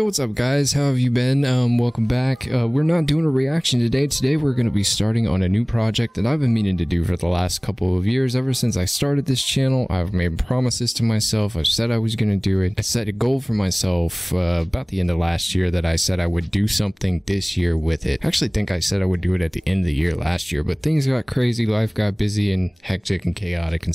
Yo, what's up guys? How have you been? Um, welcome back. Uh, we're not doing a reaction today. Today we're going to be starting on a new project that I've been meaning to do for the last couple of years. Ever since I started this channel, I've made promises to myself. I've said I was going to do it. I set a goal for myself uh, about the end of last year that I said I would do something this year with it. I actually think I said I would do it at the end of the year last year, but things got crazy. Life got busy and hectic and chaotic and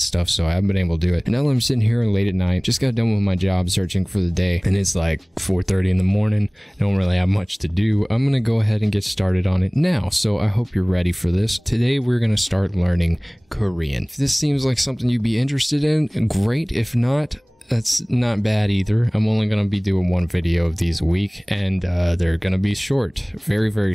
stuff, so I haven't been able to do it. And now I'm sitting here late at night, just got done with my job searching for the day, and it's like 4.30 in the morning. I don't really have much to do. I'm going to go ahead and get started on it now. So I hope you're ready for this. Today we're going to start learning Korean. If this seems like something you'd be interested in, great. If not, that's not bad either. I'm only going to be doing one video of these a week, and uh, they're going to be short. Very, very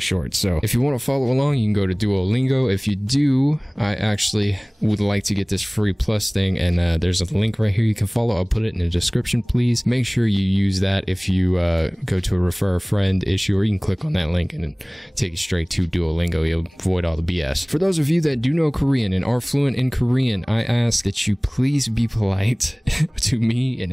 short. So if you want to follow along, you can go to Duolingo. If you do, I actually would like to get this free plus thing, and uh, there's a link right here you can follow. I'll put it in the description, please. Make sure you use that if you uh, go to a refer a friend issue, or you can click on that link and take you straight to Duolingo. You'll avoid all the BS. For those of you that do know Korean and are fluent in Korean, I ask that you please be polite to me and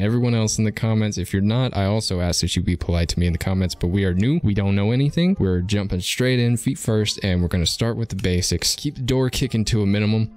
everyone else in the comments. If you're not, I also ask that you be polite to me in the comments, but we are new. We don't know anything. We're jumping straight in feet first and we're going to start with the basics. Keep the door kicking to a minimum.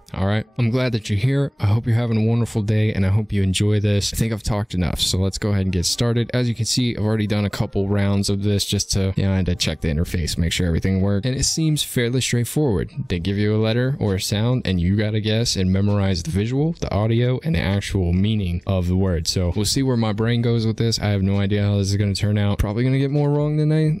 All right. I'm glad that you're here. I hope you're having a wonderful day and I hope you enjoy this. I think I've talked enough. So let's go ahead and get started. As you can see, I've already done a couple rounds of this just to, you know, I had to check the interface, make sure everything worked. And it seems fairly straightforward. They give you a letter or a sound and you got to guess and memorize the visual, the audio, and the actual meaning of the word. So we'll see where my brain goes with this. I have no idea how this is going to turn out. Probably going to get more wrong than I,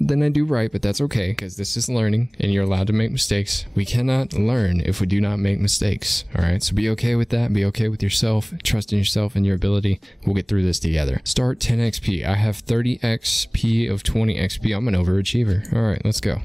than I do right, but that's okay because this is learning and you're allowed to make mistakes. We cannot learn if we do not make mistakes. All right. So be okay with that. Be okay with yourself. Trust in yourself and your ability. We'll get through this together. Start 10 XP. I have 30 XP of 20 XP. I'm an overachiever. All right, let's go.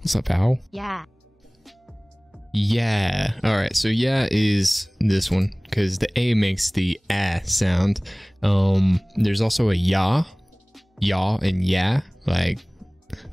What's up, Al? Yeah. Yeah. All right. So yeah is this one because the A makes the ah sound. Um, there's also a ya, ya and yeah. Like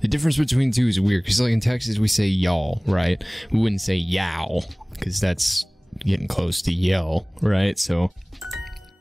the difference between two is weird because like in Texas we say y'all, right? We wouldn't say yow because that's getting close to yell, right? So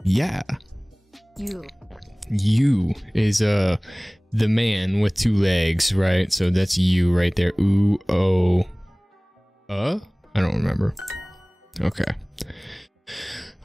yeah, You. you is uh the man with two legs, right? So that's you right there. Ooh oh uh I don't remember. Okay.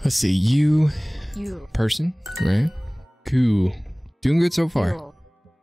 Let's see, you You. person, right? Cool. Doing good so far. You.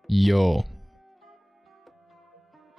Yo.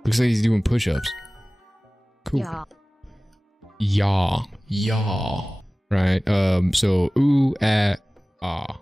Looks like he's doing push-ups. Cool. Yeah. Ya. Ya. Right. Um, so ooh at ah.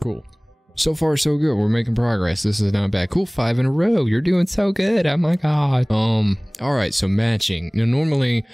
Cool. So far, so good. We're making progress. This is not bad. Cool, five in a row. You're doing so good. Oh my god. Um, alright, so matching. Now normally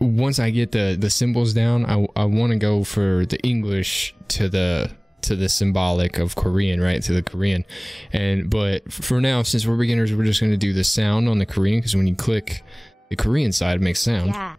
once I get the the symbols down, I I want to go for the English to the to the symbolic of Korean, right? To the Korean. And but for now, since we're beginners, we're just gonna do the sound on the Korean because when you click the Korean side, makes sound Yeah.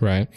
Right?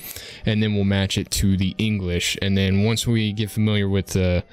And then we'll match it to the English. And then once we get familiar with the,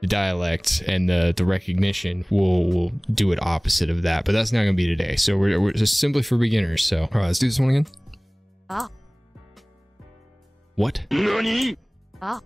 the dialect and the, the recognition, we'll we'll do it opposite of that. But that's not going to be today. So we're, we're just simply for beginners. So all right, let's do this one again. Ah. What? Ah.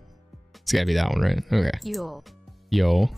It's got to be that one, right? Okay. Yo. Yo.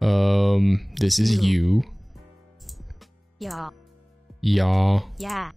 Um, this is you. Yeah. Ya. Yeah.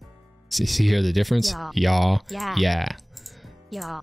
See, see here the difference? Yeah. Ya. Yeah. Yeah. Yeah.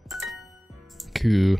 Cool.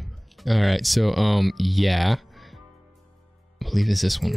All right. So, um, yeah. I believe it's this one.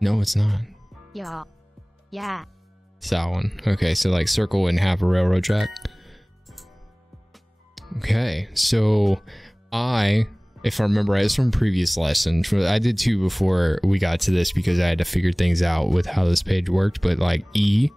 No, it's not. Yeah. Yeah. It's that one. Okay, so like circle and have a railroad track. Okay, so I, if I remember right, it's from previous lessons. I did two before we got to this because I had to figure things out with how this page worked. But like E,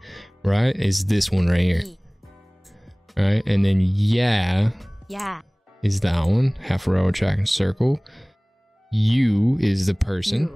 right, is this one right here, right? And then yeah Yeah. is that one, half a railroad track and circle. U is the person.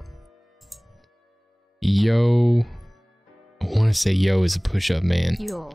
Yo, I want to say yo is a push-up man. You.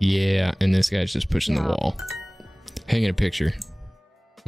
Yeah, and this guy's just pushing the Yeah. wall. Hanging a picture.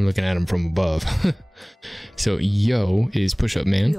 I'm looking at him from above. so yo is push up man.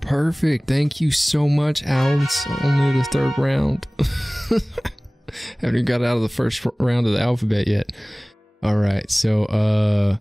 Perfect. Thank you so much. It's only the third round. Haven't even got out of the first round of the alphabet yet. All right, so uh,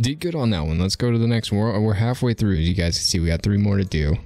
did good on that one. Let's go to the next one. We're, we're halfway through. As you guys can see, we got three more to do.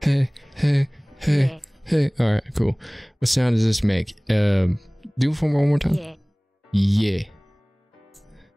Hey, hey, hey, hey. All right, cool. What sound does this make? Um, do it for me one more time. Yeah. Yeah.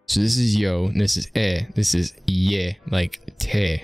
So this is yo, and this is eh. This is yeah, like te,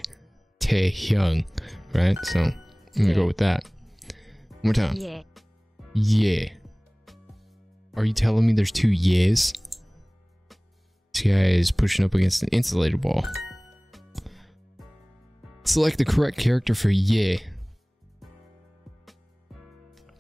te hyung, right? So I'm gonna go with that. One more time. Yeah. Yeah. Are you telling me there's two yeahs? This guy is pushing up against an insulator ball. Select the correct character for yeah.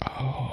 Oh,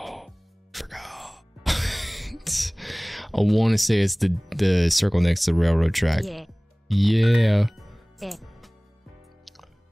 I want to say it's the the circle next to the railroad track. Yeah. Yeah.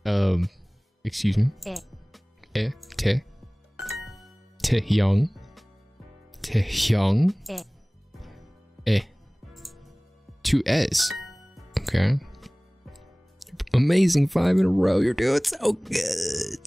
Um, excuse me. Eh. Eh. Te. Te Hyung. Te Hyung. Eh. Eh. Two S. Okay. Amazing five in a row. You're doing so good.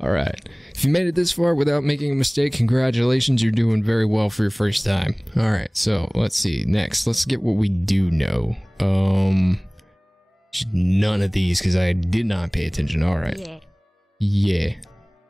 All right. If you made it this far without making a mistake, congratulations. You're doing very well for your first time. All right. So let's see. Next, let's get what we do know. Um, none of these because I did not pay attention. All right. Yeah. Yeah.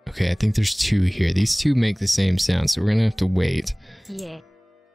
Okay. I think there's two here. These two make the same sound, so we're gonna have to wait. Yeah.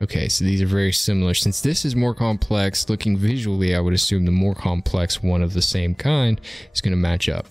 Okay, so these are very similar. Since this is more complex, looking visually, I would assume the more complex one of the same kind is going to match up.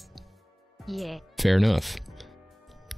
Yeah. Fair enough.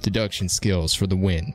Deduction skills for the win.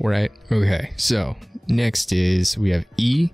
Right? Okay, so next is we have E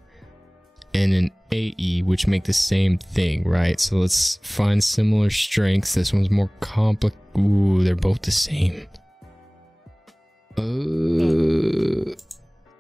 and an AE, which make the same thing, right? So let's find similar strengths. This one's more complex. Ooh, they're both the same. Uh,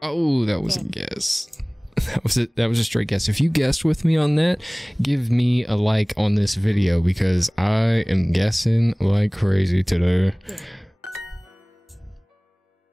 oh, that was a guess. That was it. That was a straight guess. If you guessed with me on that, give me a like on this video because I am guessing like crazy today.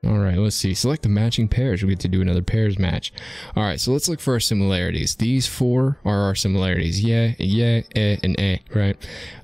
All right, let's see. Select the matching pairs. We get to do another pairs match. All right, so let's look for our similarities. These four are our similarities. Yeah, yeah, eh, and eh, right?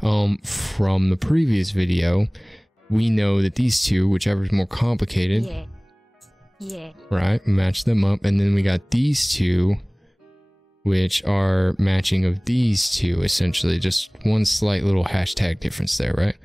Um, from the previous video, we know that these two, whichever is more complicated, Yeah. Yeah. right? Match them up. And then we got these two, which are matching of these two, essentially. Just one slight little hashtag difference there, right?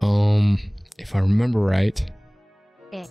Um, if I remember right. Eh.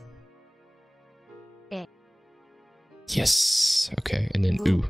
Eh. Yes. Okay. And then ooh.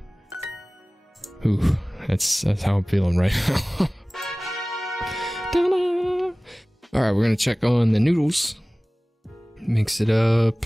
Ooh. That's that's how I'm feeling right now. All right, we're gonna check on the noodles. Mix it up.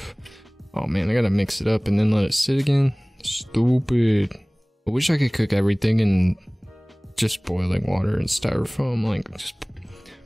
Oh man, I gotta mix it up and then let it sit again. Stupid. I wish I could cook everything in just boiling water and styrofoam. Like just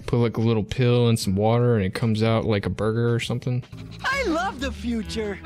put like a little pill and some water and it comes out like a burger or something. I love the future.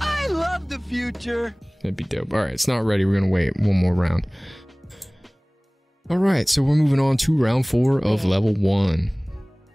I love the future. That'd be dope. All right, it's not ready. We're gonna wait one more round. All right, so we're moving on to round four of level one.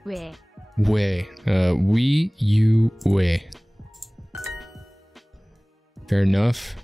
Where? Way. Uh, we, you, way. Fair enough.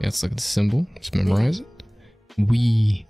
Yeah, let's look at the symbol. Let's memorize it. We.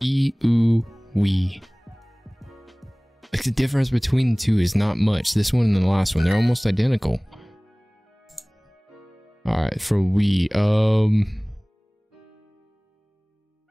E, oo, we. Like the difference between the two is not much. This one and the last one, they're almost identical. Alright, for we, um.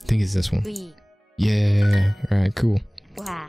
I think it's this one. We. Yeah. Alright, cool. Wah.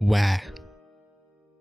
Wah.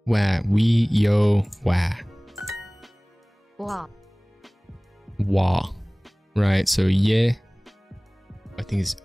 Wah. We, yo, wah. Wah. Wah. Right, so yeah. I think it's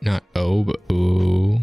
not O, but O.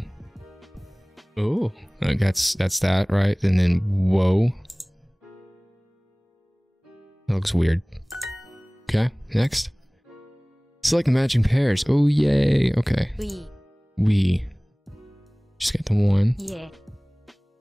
Oh. Uh, that's that's that, right? And then whoa. That looks weird. Okay, next. Select the matching pairs. Oh yay. Okay. We. We just get the one. Yeah.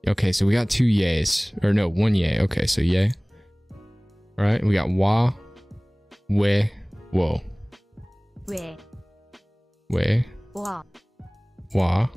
Okay, so we got two yays. Or no, one yay. Okay, so yay. Alright, we got wah, we, whoa. Where? We, Wah. wah,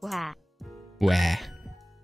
Wah. wah.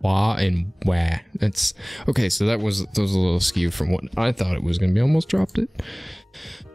Wah and wah. That's okay, so that was that was a little skew from what I thought it was gonna be. Almost dropped it.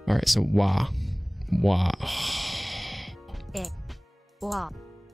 Alright, so wah. Wah. Wah.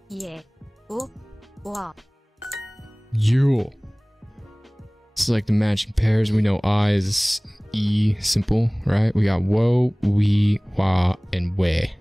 Yeah. Oh. Wah. You. Select the matching pairs. We know I is E, simple, right? We got wo, we, wa, and we.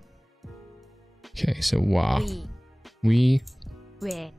Okay, so wa. we, We, we,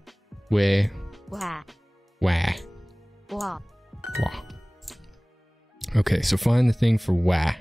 we, wa, wa, wa, wa. Okay, so find the thing for wa.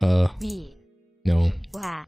Uh, we, no. wa,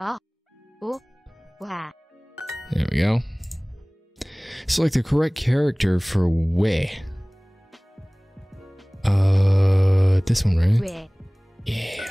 Oh. wa, There we go. Select the correct character for we. Uh, this one, right? we, Yeah.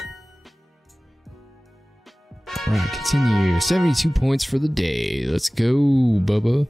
Alright, continue. 72 points for the day. Let's go, Bubba.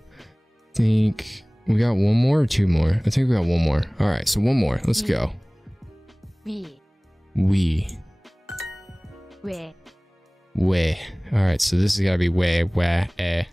think we got one more or two more? I think we got one more. Alright, so one more. Let's go. we, We. we, We. Alright, so this has got to be we, wa, eh.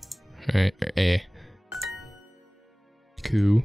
Alright, or eh. Cool.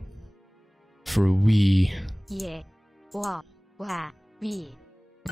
For we. Yeah. wa, wa, we,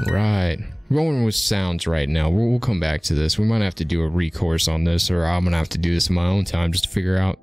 Right. Going with sounds right now. We'll, we'll come back to this. We might have to do a recourse on this, or I'm going to have to do this in my own time just to figure out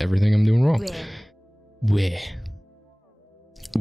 everything I'm doing wrong. we, Where?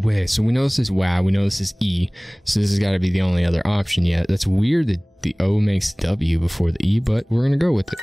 Where? So we know this is wow. We know this is E. So this has got to be the only other option yet. That's weird that the O makes W before the E, but we're going to go with it.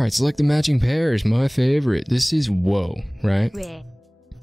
Alright, select the matching pairs. My favorite. This is whoa, right? Where?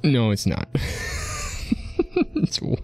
No, it's not. it's way.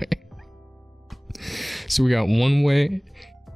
So we got one way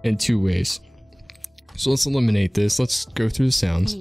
and two ways. So let's eliminate this. Let's go through the sounds.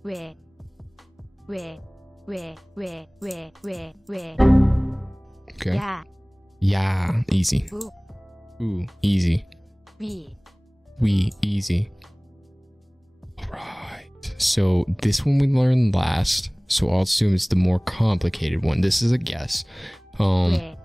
Where? Where? Where? Where? Where? Where? Where? Okay. Yeah. Yeah. Easy. Ooh. Ooh. Easy. We. We. Easy. Alright. So this one we learned last. So I'll assume it's the more complicated one. This is a guess. Um,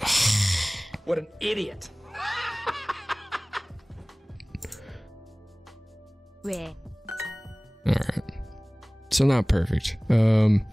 What an idiot. we, Alright. So not perfect. Um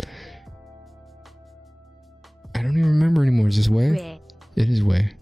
I don't even remember anymore. Is this way? It is way.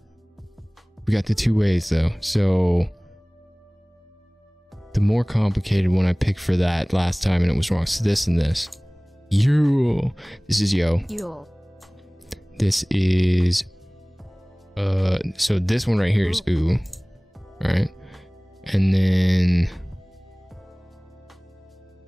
We got the two ways though. So the more complicated one I picked for that last time and it was wrong. So this and this. Yo. This is yo. yo, This is uh so this one right here is ooh. Right? And then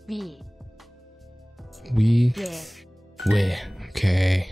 we, we we, we okay.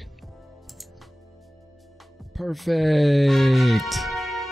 Perfect.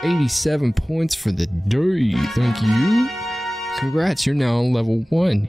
87 points for the day. Thank you. Congrats, you're now on level 1.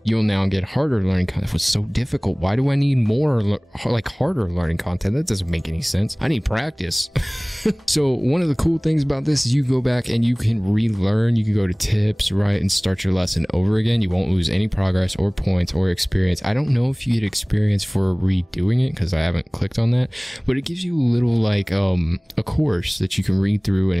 You'll now get harder learning content. It was so difficult. Why do I need more, like harder learning content? That doesn't make any sense. I need practice. so one of the cool things about this is you go back and you can relearn. You can go to tips, right, and start your lesson over again. You won't lose any progress or points or experience. I don't know if you get experience for redoing it because I haven't clicked on that, but it gives you a little like um a course that you can read through and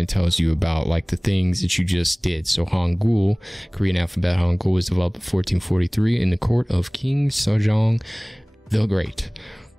it tells you about like the things that you just did. So Hangul, Korean alphabet Hangul was developed in 1443 in the court of King Sejong the Great.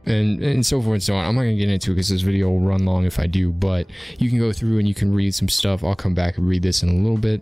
And, and so forth and so on. I'm not gonna get into it because this video will run long if I do, but you can go through and you can read some stuff. I'll come back and read this in a little bit.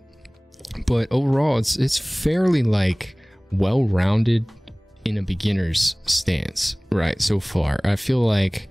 But overall, it's it's fairly like well-rounded in a beginner's stance, right? So far, I feel like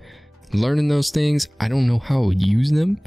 learning those things. I don't know how I would use them,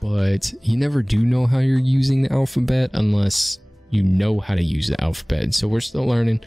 but you never do know how you're using the alphabet unless you know how to use the alphabet. So we're still learning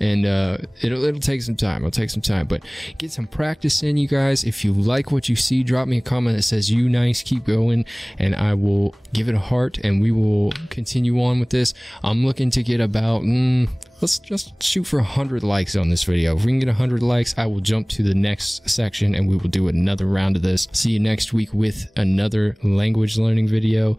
and uh, it'll it'll take some time. It'll take some time, but get some practice in, you guys. If you like what you see, drop me a comment that says "you nice," keep going, and I will give it a heart, and we will continue on with this. I'm looking to get about mm, let's just shoot for 100 likes on this video. If we can get 100 likes, I will jump to the next section and we will do another round of this. See you next week with another language learning video,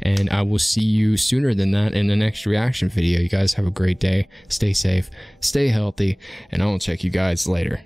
and I will see you sooner than that in the next reaction video. You guys have a great day. Stay safe, stay healthy, and I will check you guys later.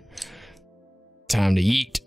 Time to eat.